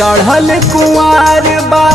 चढ़ल कुआर बा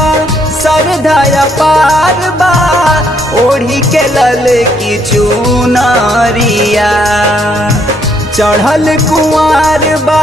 सरधाया पार बा, ओढ़ी के लल की चुनरिया चढ़ल कुआर बा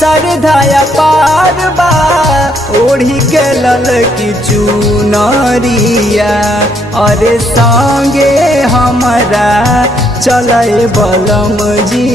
सरधाया पार बा, ओढ़ी के लल की चुनरिया अरे संगे हमारा चले बलम जी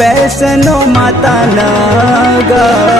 वैष्णो माता नगरिया।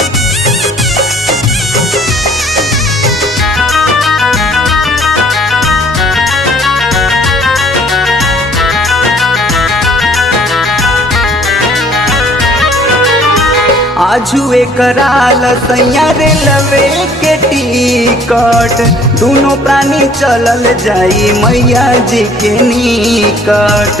आजू कराल सैया रेलवे के टिकट। दोनों प्राणी चलल जाई मैया जी के निकट।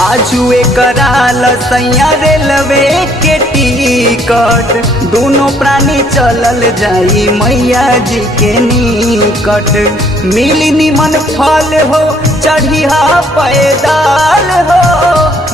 आजू एकराल सैया रेलवे के टिकट। दोनों प्राणी चलल जाई मैया जी के निकट। मिली निमन फल हो, चढ़िया पैदाल हो।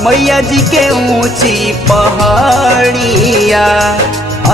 मैया जी के ऊँची पहाड़िया,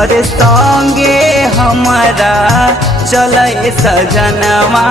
अरे संगे हमारा चले सजनवा।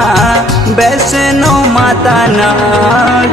वैष्णो माता नगरिया।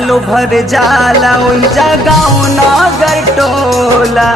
सालो भर जाला ओइजा गाँव नगर टोला।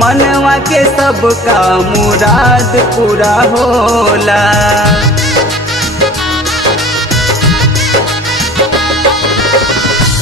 मनवा के सबका मुराद पूरा होला।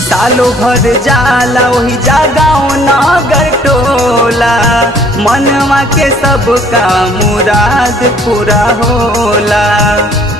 सालो भर जाला वही गाँव नगर टोला। मनवा के सब का मुराद पूरा होला।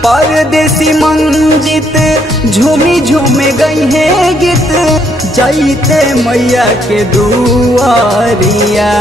परदेसी मंजित, झूमी झूमे गई है गीत। जैते मैया के दुआरिया।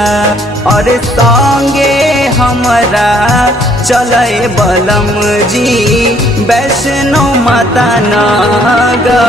और संगे हमारा, चले बलम जी। वैष्णो माता नगरिया।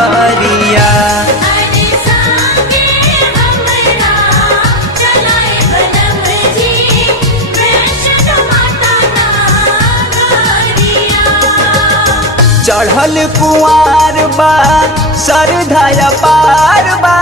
चढ़ल कुआर बा, सरधाया पार बा,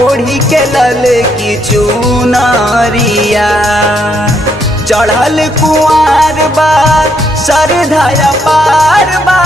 ओढ़ी के लल की चुनरिया चढ़ल कुआर बा, सरधाया पार बा,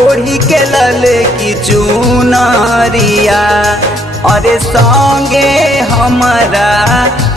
ओढ़ी के लल की चुनरिया अरे संगे हमारा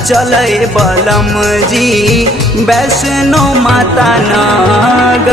चले बलम जी, वैष्णो माता न